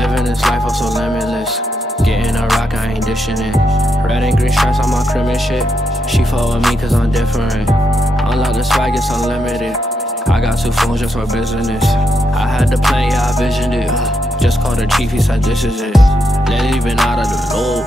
Living this life, I'm so limitless. Getting a rock, I ain't dishing it. Red and green stripes on my crib and shit. She fuck with me cause I'm different. Unlock the swag, it's unlimited. I got two phones just for business. I had the plan, yeah, I visioned it. Just called the chief, he said this is it. Lately been out of the loop.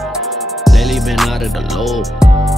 Lately been out of the loop.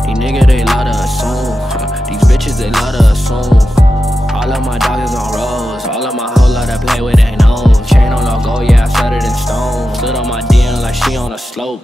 These niggas, they love to assume. These bitches, they love to assume. All of my dogs is on rolls. All of my whole lot to play with ain't. On stone. Stood on my DM like she on a slope.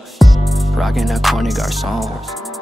Rockin' that corny garçon.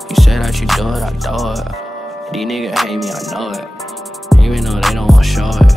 You said that you do it, I do it. These niggas hate me, I know it. Even though they don't wanna show it.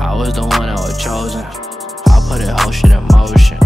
I was the one that was chosen. I put it whole shit in motion.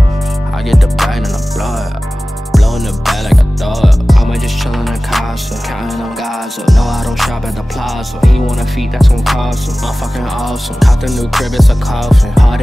I get the bag and I blood. it. Blow in the bag like a thought. I'ma just chill in the casa, counting guys up. No, I don't shop at the plaza. He wanna feed, that's gon' cost him. I'm fucking awesome. Caught the new crib, it's a coffin. Hard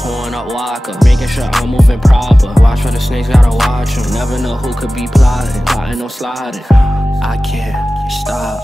pouring up Waka. Making sure I'm moving proper. Watch for the snakes, gotta watch them. Never know who could be plotting. Plotting, no sliding. I can't stop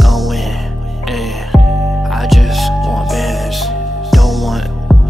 going in. I just want bands, don't want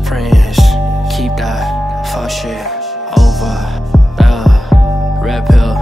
friends. Keep that fuck shit over. Yeah, red pill,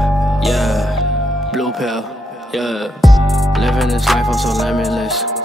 yeah, blue pill, yeah. Living this life, I'm so limitless.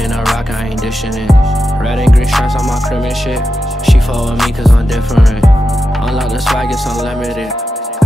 Getting a rock, I ain't dishing it. Red and green stripes on my crib and shit. She fuck with me cause I'm different. Unlock the swag, it's unlimited.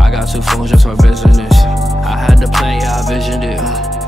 I got two phones just for business. I had the plan, yeah, I visioned it.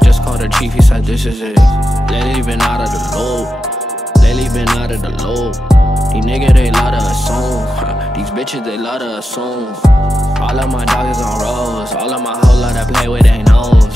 Just called the chief, he said this is it. Lately been out of the loop. Lately been out of the loop. These niggas, they love to assume. These bitches, they love to assume. All of my dogs is on rolls. All of my whole lot that play with ain't known.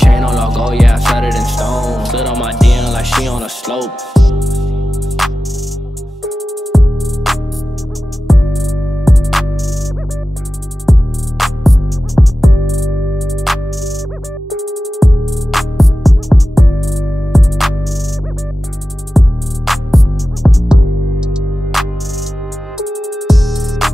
On a slope.